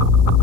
Thank you.